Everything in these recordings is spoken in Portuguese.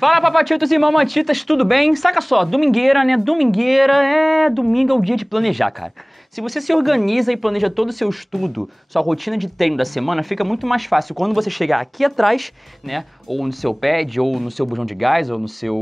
Fala papatitos e mamatitas, tudo bem? Saca só, domingueira, né? Domingueira é domingo é o dia de planejar, cara. Se você se organiza e planeja todo o seu estudo, sua rotina de treino da semana, fica muito mais fácil quando você chegar aqui atrás, né? Ou no seu pad, ou no seu bujão de gás, ou no seu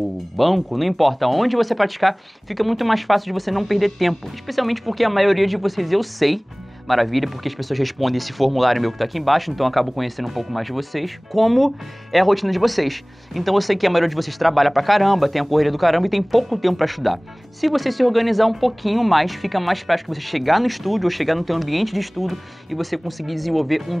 banco, não importa onde você praticar, fica muito mais fácil de você não perder tempo. Especialmente porque a maioria de vocês eu sei maravilha, porque as pessoas respondem esse formulário meu que tá aqui embaixo, então eu acabo conhecendo um pouco mais de vocês, como é a rotina de vocês. Então eu sei que a maioria de vocês trabalha pra caramba, tem a correria do caramba e tem pouco tempo para estudar. Se você se organizar um pouquinho mais, fica mais prático você chegar no estúdio ou chegar no teu ambiente de estudo e você conseguir desenvolver um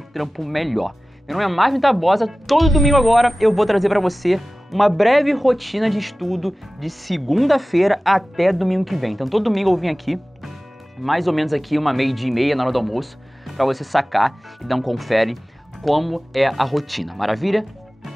trampo melhor. Meu nome é Marvin Tabosa, todo domingo agora eu vou trazer para você uma breve rotina de estudo de segunda-feira até domingo que vem. Então todo domingo eu vim aqui mais ou menos aqui uma meia e meia na hora do almoço, para você sacar e dar um confere como é a rotina. Maravilha?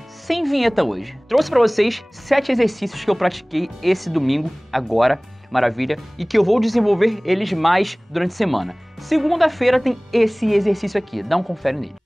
Sem vinheta hoje. Trouxe para vocês sete exercícios que eu pratiquei esse domingo agora, maravilha, e que eu vou desenvolver eles mais durante a semana. Segunda-feira tem esse exercício aqui, dá um confere nele.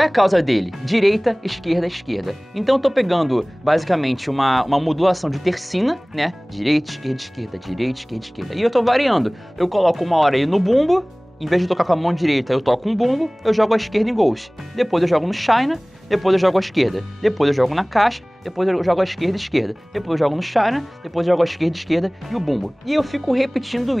Qual é a causa dele? Direita, esquerda, esquerda. Então eu tô pegando basicamente uma, uma modulação de tercina, né? Direita, esquerda, esquerda, direita, esquerda, esquerda. E eu tô variando. Eu coloco uma hora aí no bumbo, em vez de tocar com a mão direita, eu toco um bumbo, eu jogo a esquerda em ghost. Depois eu jogo no China, depois eu jogo a esquerda, depois eu jogo na caixa, depois eu jogo a esquerda esquerda, depois eu jogo no China, depois eu jogo a esquerda esquerda e o bumbo. E eu fico repetindo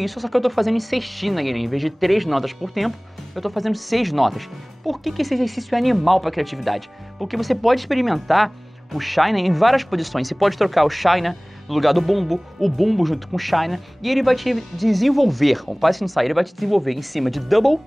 isso, só que eu tô fazendo em sextina, em vez de três notas por tempo, eu estou fazendo seis notas. Por que, que esse exercício é animal para criatividade? Porque você pode experimentar o Shine em várias posições. Você pode trocar o Shine no lugar do bumbo, o bumbo junto com o Shine, e ele vai te desenvolver, o passe não sair, ele vai te desenvolver em cima de double,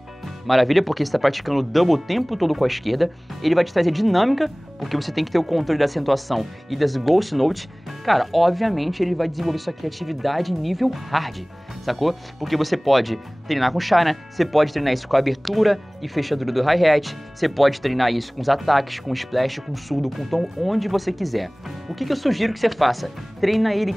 maravilha, porque você está praticando double o tempo todo com a esquerda, ele vai te trazer dinâmica, porque você tem que ter o controle da acentuação e das ghost notes, cara, obviamente ele vai desenvolver sua criatividade nível hard sacou? Porque você pode treinar com chá, né? Você pode treinar isso com a abertura e fechadura do hi-hat, você pode treinar isso com os ataques, com splash, com surdo, com tom, onde você quiser. O que, que eu sugiro que você faça? Treina ele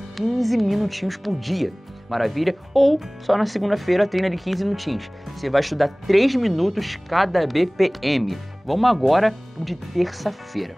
15 minutinhos por dia. Maravilha? Ou só na segunda-feira treina ele 15 minutinhos. Você vai estudar 3 minutos cada BPM. Vamos agora de terça-feira.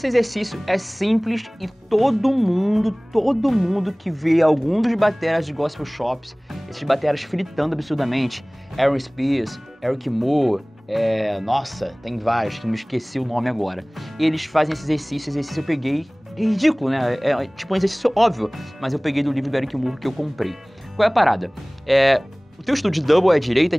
Esse exercício é simples e todo mundo, todo mundo que vê algum dos bateras de gospel shops, esses bateras fritando absurdamente, Aaron Spears, Eric Moore, é, nossa, tem vários que me esqueci o nome agora. Eles fazem esse exercício, esse exercício eu peguei, é ridículo, né? É, é tipo um exercício óbvio, mas eu peguei do livro do Eric Moore que eu comprei. Qual é a parada? É, o teu estudo de double é direita,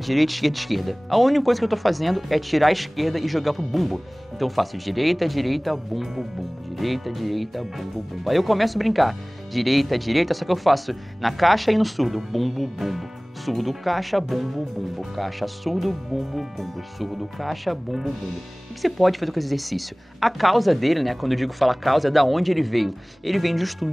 direita, esquerda, esquerda. A única coisa que eu tô fazendo é tirar a esquerda e jogar pro bumbo. Então eu faço direita, direita, bumbo, bumbo. Direita, direita, bumbo, bumbo. Aí eu começo a brincar. Direita, direita, só que eu faço na caixa e no surdo. Bumbo, bumbo. Surdo, caixa, bumbo, bumbo. Caixa, surdo, bumbo, bumbo. Surdo, caixa, bumbo, bumbo. O que você pode fazer com esse exercício? A causa dele, né? Quando eu digo fala causa, é da onde ele veio. Ele vem de um estudo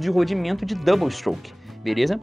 de rodimento de double stroke. Beleza?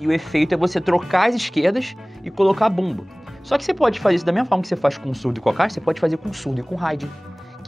e o efeito é você trocar as esquerdas e colocar bumbo. Só que você pode fazer isso da mesma forma que você faz com surdo e com a caixa, você pode fazer com surdo e com ride,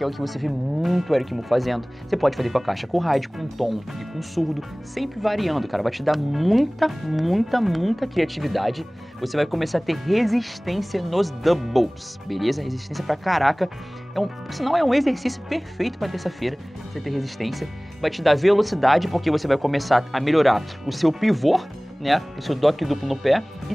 que é o que você vê muito o Eric Moore fazendo. Você pode fazer com a caixa com ride, com tom e com surdo, sempre variando, cara. Vai te dar muita, muita, muita criatividade. Você vai começar a ter resistência nos doubles, beleza? Resistência pra caraca. É um, senão é um exercício perfeito para terça-feira, você ter resistência. Vai te dar velocidade, porque você vai começar a melhorar o seu pivô né? O seu dock duplo no pé e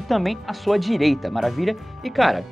também a sua direita, maravilha? E cara,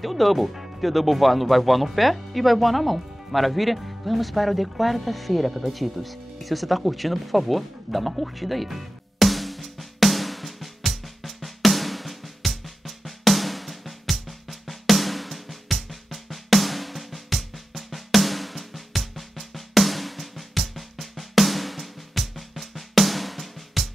teu double. Teu double vai, vai voar no pé e vai voar na mão. Maravilha? Vamos para o de quarta-feira, papatitos. E se você tá curtindo, por favor, dá uma curtida aí.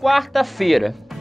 Quarta-feira.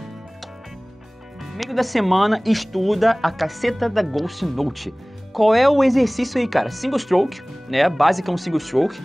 Meio da semana, estuda a caceta da Ghost Note. Qual é o exercício aí, cara? Single stroke, né? Básica é um single stroke.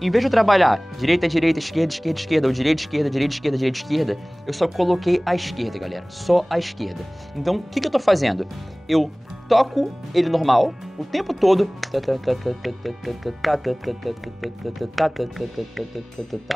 Em vez de eu trabalhar direita, direita, esquerda, esquerda, esquerda, ou direita, esquerda, direita, esquerda, direita, esquerda, eu só coloquei a esquerda, galera. Só a esquerda. Então, o que, que eu tô fazendo? Eu toco ele normal o tempo todo.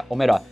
Ou melhor.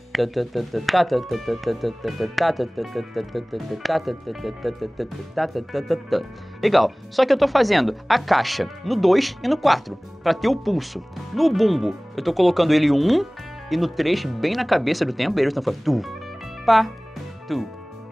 Legal. Só que eu tô fazendo a caixa no 2 e no 4 para ter o pulso. No bumbo, eu tô colocando ele 1 um, e no 3 bem na cabeça do tempo. Eles estão falando tu, pá, tu,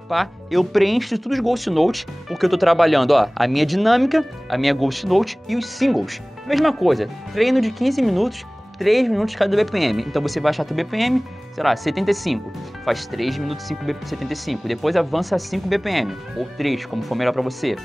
pá, eu preencho tudo os Ghost Notes, porque eu tô trabalhando, ó, a minha dinâmica, a minha Ghost Note e os singles. Mesma coisa, treino de 15 minutos, 3 minutos cada BPM. Então você vai achar teu BPM, sei lá, 75. Faz 3 minutos 5 75. Depois avança a 5 BPM, ou 3, como for melhor para você.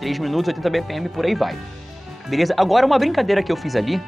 3 minutos 80 BPM por aí vai. Beleza? Agora uma brincadeira que eu fiz ali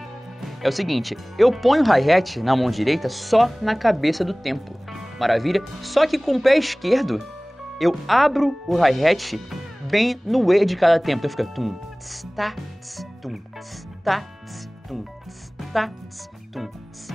é o seguinte, eu ponho o hi-hat na mão direita só na cabeça do tempo. Maravilha? Só que com o pé esquerdo, eu abro o hi-hat bem no E de cada tempo. Então fica tum, tss, tá, tss, tum, tss, tá, tss, tum, tss, tá, tss, tum, tss,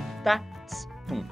tss, tum.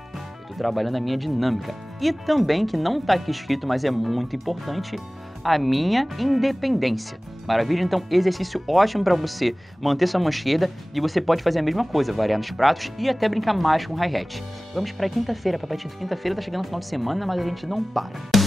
Eu tô trabalhando a minha dinâmica. E também, que não tá aqui escrito, mas é muito importante, a minha independência. Maravilha? Então, exercício ótimo para você manter sua mão esquerda e você pode fazer a mesma coisa, variar nos pratos e até brincar mais com hi-hat. Vamos para quinta-feira, Papai Tito. Quinta-feira tá chegando no final de semana, mas a gente não para.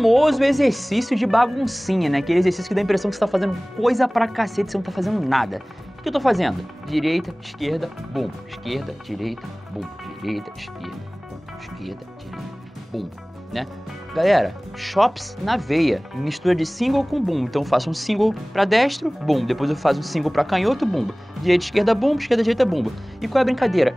Famoso exercício de baguncinha, né? Aquele exercício que dá a impressão que você tá fazendo coisa pra cacete, você não tá fazendo nada. O que eu tô fazendo? Direita, esquerda, bum. Esquerda, direita, bum. Direita, esquerda, bum. Esquerda, direita, bum. Né? Galera, chops na veia, mistura de single com boom. Então eu faço um single para destro, boom. Depois eu faço um single para canhoto, boom. Direita, esquerda, boom. Esquerda, direita, boom. E qual é a brincadeira?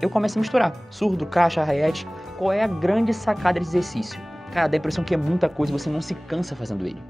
Eu começo a misturar surdo, caixa, hi-hat. Qual é a grande sacada desse exercício? Cara, dá a impressão que é muita coisa, você não se cansa fazendo ele.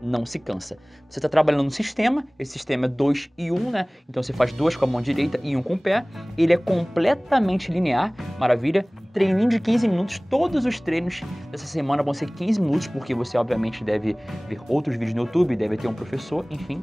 Não se cansa. Você está trabalhando no sistema, esse sistema é 2 e 1, um, né? Então você faz dois com a mão direita e um com o pé. Ele é completamente linear, maravilha. Treininho de 15 minutos, todos os treinos dessa semana vão ser 15 minutos, porque você obviamente deve ver outros vídeos no YouTube, deve ter um professor, enfim,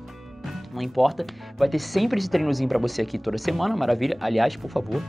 não importa. Vai ter sempre esse treinozinho para você aqui toda semana, maravilha. Aliás, por favor,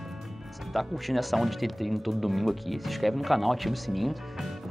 se tá curtindo essa onda de ter treino todo domingo aqui, se inscreve no canal, ativa o sininho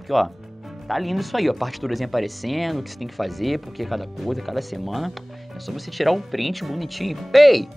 porque, ó, tá lindo isso aí, ó. Partiturazinha aparecendo, o que você tem que fazer, porque cada coisa, cada semana. É só você tirar um print bonitinho. Pei!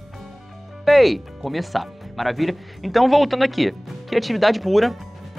Pei! Começar. Maravilha? Então, voltando aqui. Criatividade pura.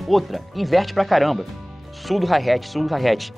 Outra, inverte pra caramba. Sul do hi-hat, sul do hi-hat.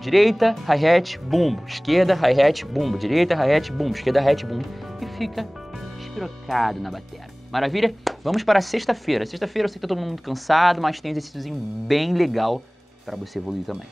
Direita, hi-hat, bumbo. Esquerda, hi-hat, bumbo. Direita, hi-hat, bumbo. Esquerda, hi-hat, bumbo. E fica espirocado na bateria. Maravilha? Vamos para sexta-feira. Sexta-feira eu sei que tá todo mundo cansado, mas tem um exercíciozinho bem legal para você evoluir também.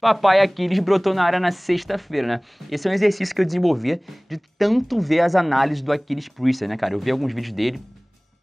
Papai Aquiles brotou na área na sexta-feira, né? Esse é um exercício que eu desenvolvia de tanto ver as análises do Aquiles Priester, né, cara? Eu vi alguns vídeos dele,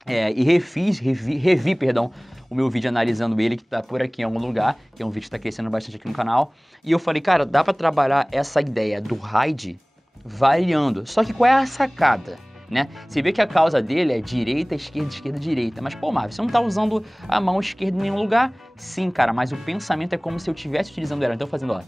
é, e refiz, revi, revi, perdão, o meu vídeo analisando ele, que tá por aqui em algum lugar, que é um vídeo que tá crescendo bastante aqui no canal. E eu falei, cara, dá para trabalhar essa ideia do ride variando. Só que qual é a sacada? Né? Você vê que a causa dele é direita, esquerda, esquerda, direita. Mas, pô, Marvel, você não tá usando a mão esquerda em nenhum lugar? Sim, cara, mas o pensamento é como se eu estivesse utilizando ela. Então, fazendo, ó,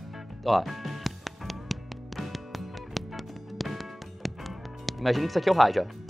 ó. Imagina que isso aqui é o rádio, ó.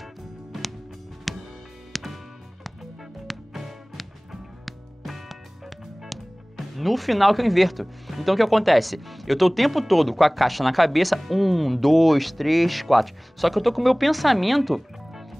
No final que eu inverto. Então o que acontece? Eu tô o tempo todo com a caixa na cabeça, um, dois, três, quatro. Só que eu tô com o meu pensamento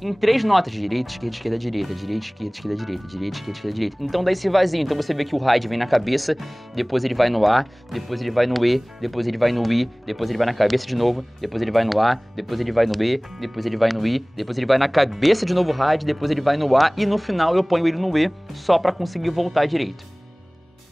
em três notas, direita, esquerda, esquerda, direita, direita, esquerda, esquerda, direita, direita, esquerda, esquerda, direita. Então dá esse vazio. Então você vê que o ride vem na cabeça, depois ele vai no A, depois ele vai no E, depois ele vai no I, depois ele vai na cabeça de novo, depois ele vai no A, depois ele vai no E, depois ele vai no I, depois ele vai na cabeça de novo o ride, depois ele vai no A e no final eu ponho ele no E só para conseguir voltar direito.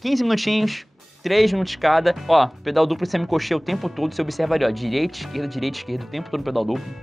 15 minutinhos, 3 minutos cada. Ó, pedal duplo semicocheia o tempo todo, você observa ali, ó, direita, esquerda, direita, esquerda, o tempo todo pedal duplo.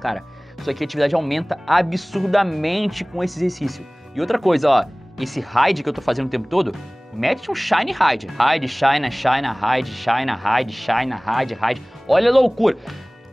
Cara, sua criatividade aumenta absurdamente com esse exercício. E outra coisa, ó, esse ride que eu tô fazendo o tempo todo, mete um shine ride. Ride, shine, shine, ride, shine, ride, shine, ride, ride. Olha a loucura.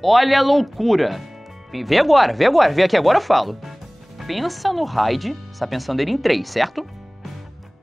Olha a loucura. Vê agora, vê agora, vê aqui agora eu falo. Pensa no ride, você tá pensando ele em três, certo?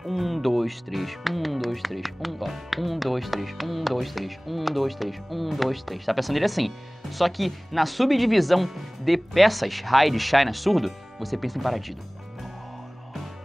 Um, dois, três, um, dois, três, um, ó, um, dois, três, um, dois, três, um, dois, três, um, dois, três. Tá pensando ele assim. Só que na subdivisão de peças ride, shine, surdo, você pensa em paradido.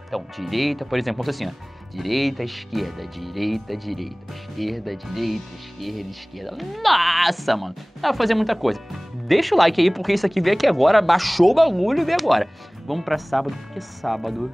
Então, direita, por exemplo, assim, ó. Direita, esquerda, direita, direita, esquerda, direita, esquerda, esquerda. Nossa, mano. Dá pra fazer muita coisa. Deixa o like aí, porque isso aqui veio aqui agora, baixou o bagulho e veio agora. Vamos pra sábado, porque sábado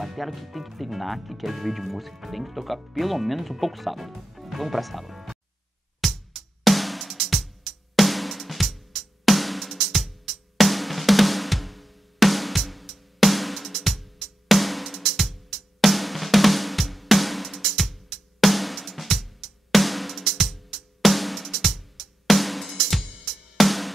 Batera que tem que treinar, que quer ver de música, tem que tocar pelo menos um pouco sábado. Vamos pra sábado.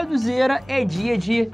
Sabadozeira é dia de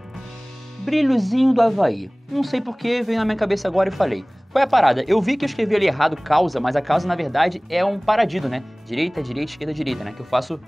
brilhozinho do Havaí. Não sei porque veio na minha cabeça agora e falei. Qual é a parada? Eu vi que eu escrevi ali errado causa, mas a causa na verdade é um paradido, né? Direita, direita, esquerda, direita, né? Que eu faço.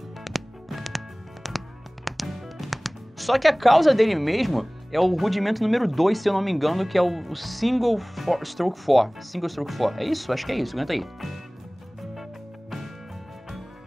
Só que a causa dele mesmo é o rudimento número 2, se eu não me engano, que é o, single four, stroke 4. Single stroke 4. É isso? Acho que é isso. Aguenta aí.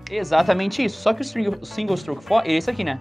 Exatamente isso. Só que o single stroke 4 é esse aqui, né?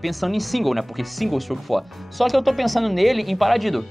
Pensando em single, né? Porque single stroke for. Só que eu tô pensando nele em paradido.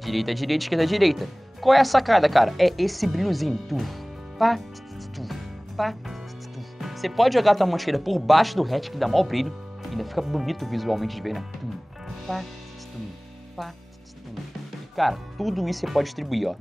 Direita, direita, esquerda, direita. Qual é a sacada, cara? É esse brilhozinho. Tu, pá, tu, tu. Você pode jogar a tua mão esquerda por baixo do hatch, que dá mau brilho. Ainda fica bonito visualmente de ver, né? Tum, pá, tum, pá, tum. E, cara, tudo isso você pode distribuir, ó.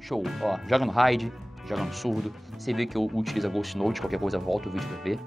Show. Ó, joga no hide, joga no surdo. Você vê que eu utilizo a Ghost Note, qualquer coisa volta o vídeo pra ver.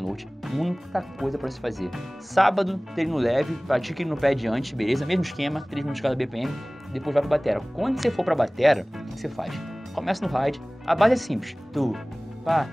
Note, muita coisa para se fazer. Sábado, treino leve, pratique no pé adiante, beleza? Mesmo esquema, 3 minutos cada BPM, depois vai pra batera. Quando você for pra batera, o que você faz? Começa no ride, a base é simples. Tu, pá,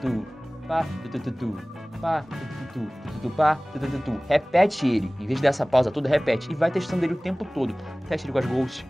tu, pá, tu, tu, tu, tu, pá, tu, tu, tu, tu, pá, tu, tu, tu. Repete ele, em vez dessa pausa toda, repete. E vai testando ele o tempo todo. Testa ele com as ghosts,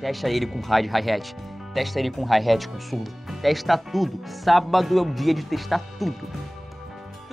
testa ele com ride, hi-hat, testa ele com hi-hat, com surdo, testa tudo. Sábado é o dia de testar tudo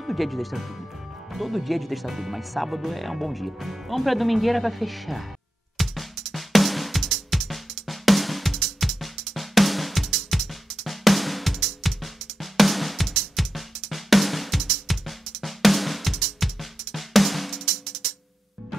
todo dia de testar tudo. Todo dia de testar tudo, mas sábado é um bom dia. Vamos pra domingueira pra fechar.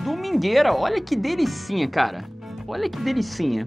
Domingueira, olha que delicinha, cara. Olha que delicinha.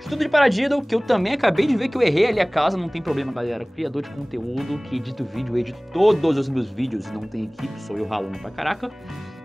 Estudo de Paradiddle, que eu também acabei de ver que eu errei ali a casa, não tem problema, galera. Criador de conteúdo que edita vídeo, edito todos os meus vídeos, não tem equipe, sou eu ralando pra caraca.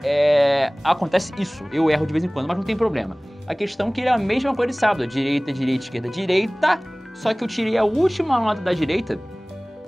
É, acontece isso, eu erro de vez em quando, mas não tem problema. A questão é que ele é a mesma coisa de sábado, direita, direita, esquerda, direita, só que eu tirei a última nota da direita,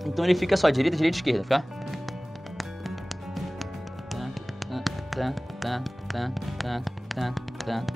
então ele fica só direita, direita, esquerda, fica? Tá, tá, tá, tá, tá, Tá?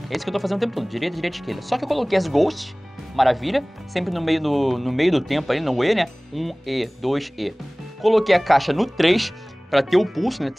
É isso que eu tô fazendo o tempo todo, direita, direita, esquerda. Só que eu coloquei as ghosts, maravilha, sempre no meio do, no meio do tempo ali, no E, né? 1 E, 2 E. Coloquei a caixa no 3 para ter o pulso, né?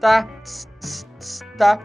Tá, tá.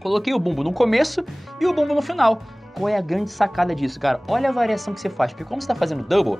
Coloquei o bumbo no começo e o bumbo no final. Qual é a grande sacada disso, cara? Olha a variação que você faz, porque como você tá fazendo double,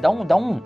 dá um, dá um,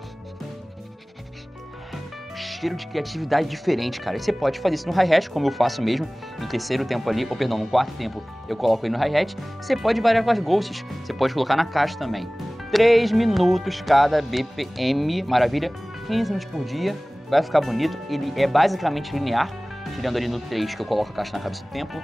cheiro de criatividade diferente, cara. E você pode fazer isso no hi-hat, como eu faço mesmo, no terceiro tempo ali, ou perdão, no quarto tempo eu coloco aí no hi-hat. Você pode variar com as ghosts, você pode colocar na caixa também. 3 minutos cada BPM, maravilha. 15 minutos por dia, vai ficar bonito. Ele é basicamente linear, tirando ali no 3 que eu coloco a caixa na cabeça do templo.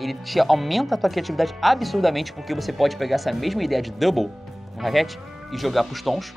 Ele te aumenta a tua criatividade absurdamente, porque você pode pegar essa mesma ideia de double no raquete e jogar pros tons.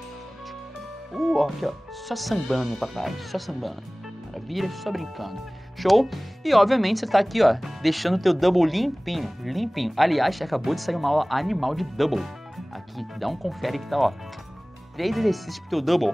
Uh, aqui ó, só sambando, papai, só sambando. Maravilha, só brincando. Show? E obviamente você tá aqui, ó, deixando o teu double limpinho, limpinho. Aliás, acabou de sair uma aula animal de double. Aqui, dá um confere que tá, ó. Três exercícios pro teu double.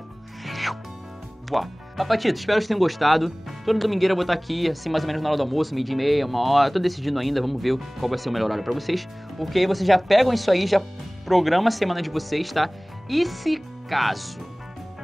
Voar. Papatito, espero que tenham gostado. Toda domingueira eu vou estar aqui, assim, mais ou menos na hora do almoço, meio dia e meia, uma hora. Tô decidindo ainda, vamos ver qual vai ser o melhor horário pra vocês. Porque aí vocês já pegam isso aí, já programa a semana de vocês, tá? E se caso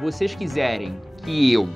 vocês quiserem que eu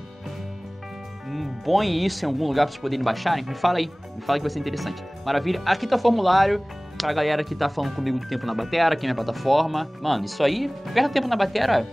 põe isso em algum lugar para vocês poderem baixarem, me fala aí, me fala que vai ser interessante. Maravilha? Aqui tá o formulário pra galera que tá falando comigo do tempo na batera, aqui é minha plataforma. Mano, isso aí, perda tempo na batera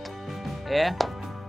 é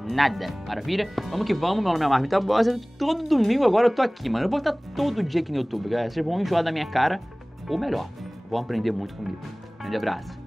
nada. Maravilha? Vamos que vamos, meu nome é Marvin Tabosa. Todo domingo agora eu tô aqui, mano. Eu vou estar todo dia aqui no YouTube, galera. Vocês vão enjoar da minha cara, ou melhor, vão aprender muito comigo. Grande abraço.